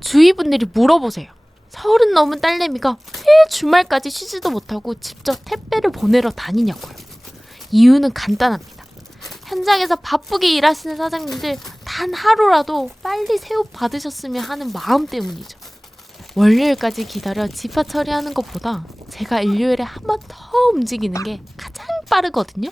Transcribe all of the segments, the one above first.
주위 분들이 물어보세요. 서른 넘은 딸내미가 왜 주말까지 쉬지도 못하고 직접 택배를 보내러 다니냐고요. 이유는 간단합니다. 현장에서 바쁘게 일하시는 사장님들 단 하루라도 빨리 새옷 받으셨으면 하는 마음 때문이죠. 월요일까지 기다려 집화 처리하는 것보다 제가 일요일에 한 번 더 움직이는 게 가장 빠르거든요.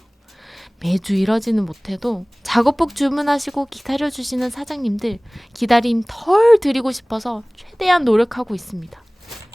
매주 이러지는 못해도 작업복 주문하시고 기다려주시는 사장님들 기다림 덜 드리고 싶어서 최대한 노력하고 있습니다.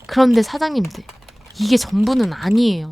그런데 사장님들, 이게 전부는 아니에요.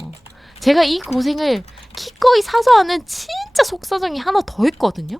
제가 이 고생을 기꺼이 사서 하는 진짜 속사정이 하나 더 있거든요.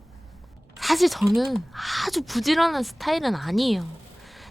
사실 저는 아주 부지런한 스타일은 아니에요.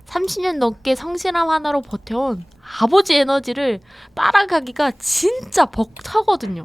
30년 넘게 성실함 하나로 버텨온 아버지 에너지를 따라가기가 진짜 벅차거든요.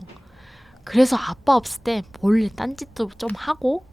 그래서 아빠 없을 때 몰래 딴짓도 좀 하고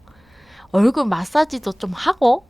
얼굴 마사지도 좀 하고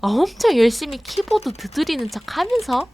엄청 열심히 키보드 두드리는 척 하면서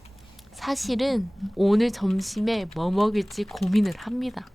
사실은 오늘 점심에 뭐 먹을지 고민을 합니다.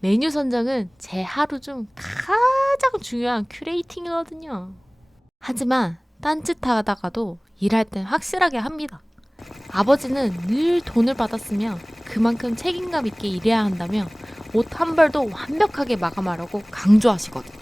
메뉴 선정은 제 하루 중 가장 중요한 큐레이팅이거든요. 하지만 딴짓하다가도 일할 땐 확실하게 합니다. 아버지는 늘 돈을 받았으며 그만큼 책임감 있게 일해야 한다며 옷한 벌도 완벽하게 마감하라고 강조하시거든요.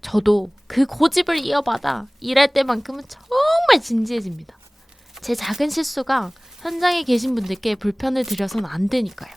저도 그 고집을 이어받아 일할 때만큼은 정말 진지해집니다. 제 작은 실수가 현장에 계신 분들께 불편을 드려선 안 되니까요.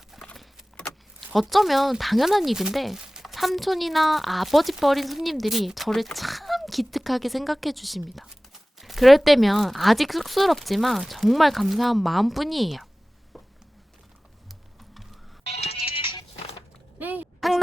어쩌면 당연한 일인데 삼촌이나 아버지 뻘인 손님들이 저를 참 기특하게 생각해 주십니다. 그럴 때면 아직 쑥스럽지만 정말 감사한 마음뿐이에요.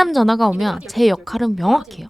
상담 전화가 오면 제 역할은 명확해요.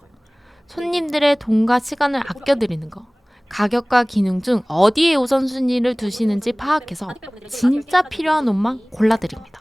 손님들의 돈과 시간을 아껴드리는 거. 가격과 기능 중 어디에 우선순위를 두시는지 파악해서 진짜 필요한 옷만 골라드립니다.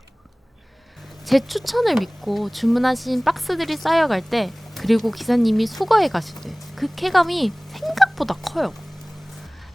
제 추천을 믿고 주문하신 박스들이 쌓여갈 때 그리고 기사님이 수거해 가실 때 그 쾌감이 생각보다 커요.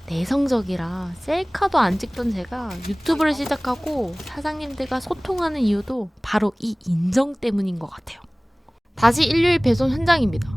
내성적이라 셀카도 안 찍던 제가 유튜브를 시작하고 사장님들과 소통하는 이유도 바로 이 인정 때문인 것 같아요. 다시 일요일 배송 현장입니다.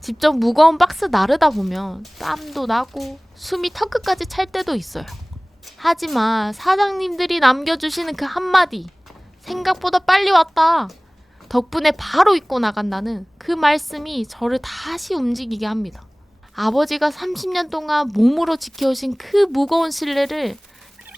직접 무거운 박스 나르다 보면 땀도 나고 숨이 턱끝까지 찰 때도 있어요. 하지만 사장님들이 남겨주시는 그 한마디 생각보다 빨리 왔다. 덕분에 바로 입고 나간다는 그 말씀이 저를 다시 움직이게 합니다. 아버지가 30년 동안 몸으로 지켜오신 그 무거운 신뢰를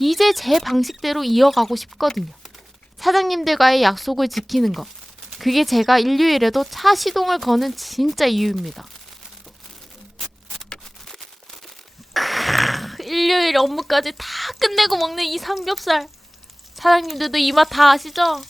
이제 제 방식대로 이어가고 싶거든요. 사장님들과의 약속을 지키는 것. 그게 제가 일요일에도 차 시동을 거는 진짜 이유입니다. 크으, 일요일 업무까지 다 끝내고 먹는 이 삼겹살. 사장님들도 이 맛 다 아시죠?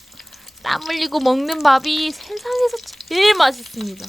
땀 흘리고 먹는 밥이 세상에서 제일 맛있습니다.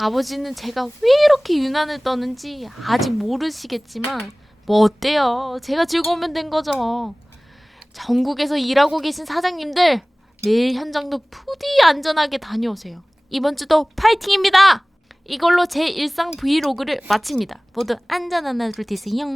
아버지는 제가 왜 이렇게 유난을 떠는지 아직 모르시겠지만 뭐 어때요? 제가 즐거우면 된 거죠. 전국에서 일하고 계신 사장님들 내일 현장도 부디 안전하게 다녀오세요. 이번 주도 파이팅입니다. 이걸로 제 일상 브이로그를 마칩니다. 모두 안전한 하루 되세요.